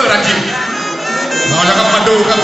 อร์รันจิมเอาแล้วครับมาดูครับ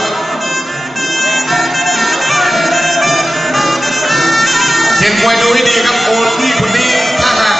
เชียงมวยดูให้ดีครับโอลี่คนนี้ถ้าหาก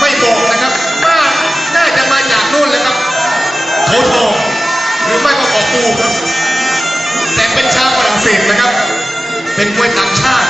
ไม่บอกนะครับน่าน่าจะมาจากนู่นเลยครับเขาทองหรือไม่ก็เกาะปูครับ แต่เป็นชาวฝรั่งเศสนะครับ เป็นมวยต่างชาติ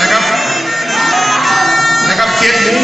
นะครับนะครับเกียรติหมู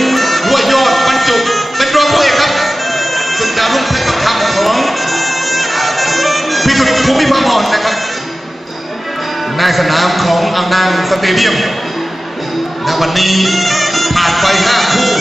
หัวยอดบรรจุเป็นรองผู้เอกครับซึ่งดาวรุ่งเพชรทอง ของพิสุทธิ์ภูมิภาพรนะครับในสนามของอังนางสเตเดียมณวันนี้ผ่านไปห้าคู่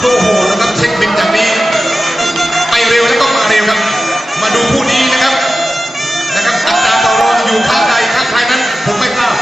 โอ้โหนะครับเช็คบินอย่างนี้ ไปเร็วแล้วก็มาเร็วครับ มาดูคู่นี้นะครับนะครับอัตราต่อรองอยู่ข้างใดข้างใครนั้นผมไม่ทราบ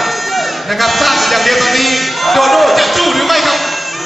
นะครับทราบอย่างเดียวตอนนี้โดโดจะสู้หรือไม่ครับ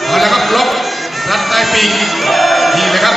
เอาละครับล็อกรัดใต้ปีกนี่นะครับ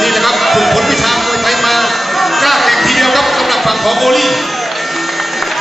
นี่นะครับฝึกผลวิ ฝั่งของโอลี่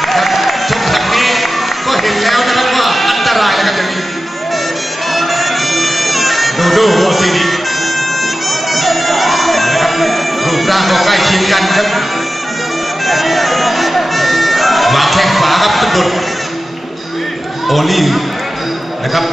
นะครับชมแบบนี้ก็เห็นแล้วนะครับว่าอันตรายนะครับอย่างนี้โดโดโอซีดีนะครับรูปร่างก็ใกล้เคียงกันครับวางแข้งขวาครับทุกคนโอลี่นะครับ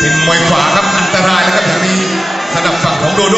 เป็นมวยขวาครับอันตรายนะครับอย่างนี้สำหรับฝั่งของโดโด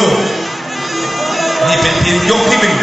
นี่เป็นเพียงยกที่หนึ่ง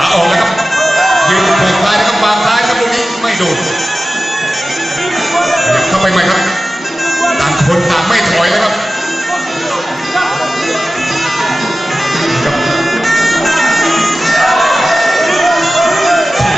าออกแล้วครับยืนโผล่ซ้ายนะครับวางซ้ายครับตรงนี้ไม่โดนอยากเข้าไปไหม่ครับต่างคนต่างไม่ถอยแล้วครับ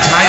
ใช้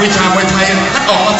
วิชามวยไทยคัดออกมา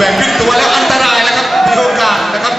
ถ้าสู้แบบขึ้นตัวแล้วอันตรายแล้วครับมีโอกาสนะครับ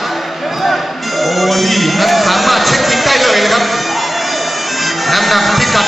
โอ้นี่นั้นสามารถเช็คบินได้เลยนะครับน้ำหนักพิกัด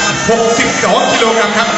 62 กิโลกรัมครับ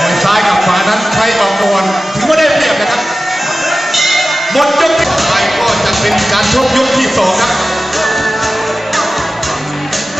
มวยซ้ายกับขวานั้นใช้ออกก่อนถือว่าได้เปรียบนะครับหมดยกที่ไปก็จะเป็นการชกยกที่สองครับ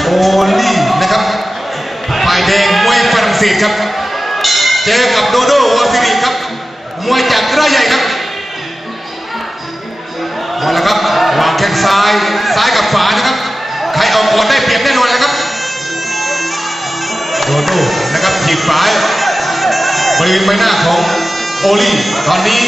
โอ้นี่นะครับฝ่ายแดงมวยฝรั่งเศสครับ เจอกับโดโดวาซิรีครับ มวยจากกระใหญ่ครับมาแล้วครับวางแข้งซ้ายซ้ายกับขวานะครับ ใครเอาก่อนได้เปรียบแน่นอนเลยครับโดโดนะครับถีบฝายบริเวณใบหน้าของโอลี่ตอนนี้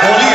โอลี่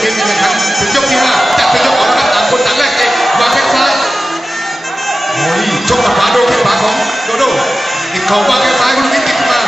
เมื่อจบเกมการแข่งขับถึงยกที่ห้าจะเป็นยกขอกครับต่างคนต่างแรกเองวางแข้งซ้ายโอ้ยชกกับขวาโดนแข้งขวาของโดโดติดเข่าวางแข้งซ้ายคุณนี้ติดขึ้นมา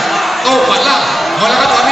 โต้ปัดล่างเอาละครับตอนนี้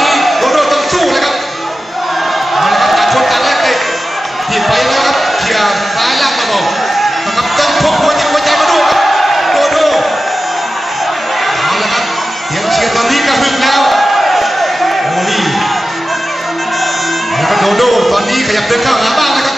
ยับเดินเข้าหาบ้านแล้วครับ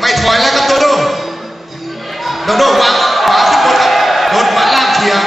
ไม่ถอยแล้วครับโดโดโดโดวางขวาขึ้นบนครับโดนมาล่างเคียร์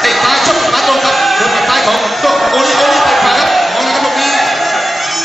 เตะซ้ายชกมาตรงครับโดนกับซ้ายของโดโอลิโอลิเตะขวาครับเอาละครับลูกนี้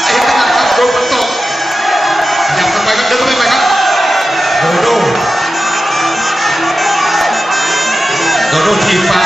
เอ็นนะครับครับโดนมันตกขยับเข้าไปครับเดินเข้าไปใหม่ครับโดโดโดโดทีฟ้า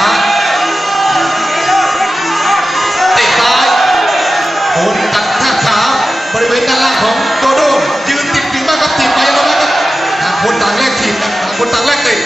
คนต่างแรกเตะ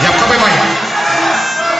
หยับเข้าไปใหม่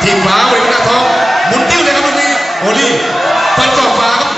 ทีบขวาบริเวณหน้าท้องหมุนติ้วเลยครับตรงนี้โอลี่ฟันศอกขวาครับ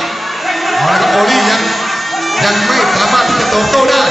เอาละครับโอลี่ยังยังไม่สามารถที่จะโตโต้ได้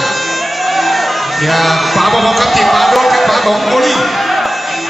อย่าขวาบอลครับทีบขวาโดนแข้งขวาของโอลี่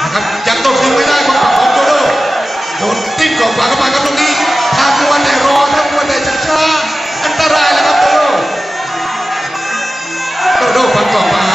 นะครับยังโตกคืนไม่ได้ของฝั่งของโดโดโดนติ้มกองขวาเข้ามาครับตรงนี้ถ้าคือวันไหนรอถ้าคือวันไหนช้าอันตรายแล้วครับโดโดโดโดฟันสองขวา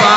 ขวา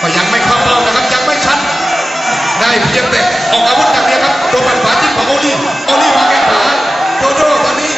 ก็ยังไม่เข้าเป้านะครับยังไม่ชัด ได้เพียงแต่ออกอาวุธอย่างเดียวครับโดนฟันขวาที่ของโอลี่โอลี่มาแก้ขวาโดโดตอนนี้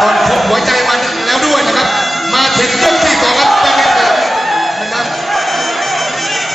ตอนพบหัวใจมาแล้วด้วยนะครับ มาถึงยกที่สองครับแบงค์เกิดนะครับ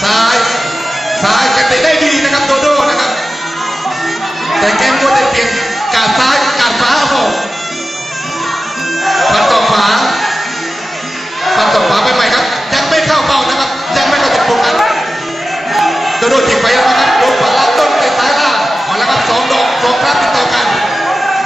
ซ้ายซ้ายแกเตะได้ดีนะครับโดโดนะครับ แต่แกมัวแต่เปลี่ยนการซ้าย ติดไปแล้วนะครับโดนขวาล่าต้นเตะซ้ายล่างเอาละครับสองดอกสองครั้งติดต่อกัน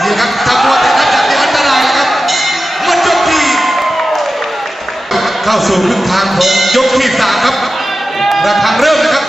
นี่ครับทำมัวติดนัดจากที่อันตรายนะครับมันจบที่เข้าสู่ครึ่งทางของยกที่สามครับระฆังเริ่มนะครับ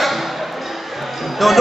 โดโด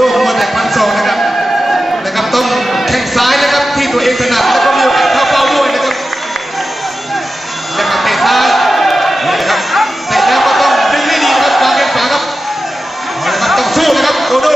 โดโด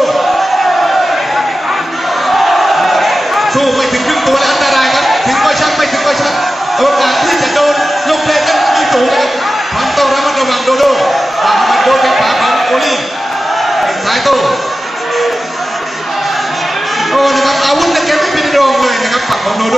สู้ไม่ถึงครึ่งตัวแล้วอันตรายครับ ถึงว่ชักไม่ถึงว่ชักโอกาสที่จะโดนลงเลงนั้นมีสูงนะครับพันต้องระมัดระวังโดโดตามมาโดนแข้งขวาของโอลี่แข้งซ้ายโต้โอ้นะครับอาวุธในเกมไม่เป็นรองเลยนะครับฝั่งของโนโด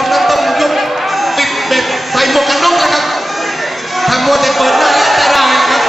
บวมนั้นต้องยกปิดเบ็ดใส่หมวกกันน็อกนะครับทำมัวแต่เปิดหน้าแล้วอันตรายครับ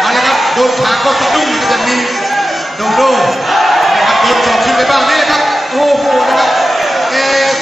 เอาละครับโดนขาก็สะดุ้งจะมีโดโดนะครับโดนสอบขึ้นไปบ้างนี่นะครับโอ้โหนะครับแก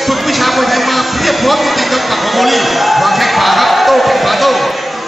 ฝึกวิชามวยไทยมาเพียบพร้อมจริงๆครับกับของโมลี่วางแข้งขวาครับโต้แข้งขวาโต้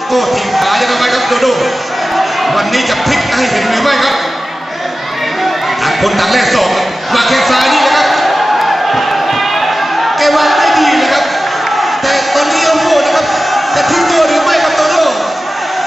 โต้ทีมขายังไงครับโดโดวันนี้จะพลิกให้เห็นหรือไม่ครับต่างคนต่างแรกสองครับ จะทิ้งตัวหรือไม่ครับโตโน่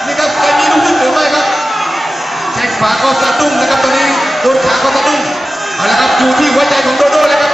นี่ครับแกมีลูกขึ้นหรือไม่ครับแข้งขวาก็สะดุ้งนะครับตอนนี้โดนขาก็สะดุ้งเอาละครับอยู่ที่หัวใจของโตโดเลยครับ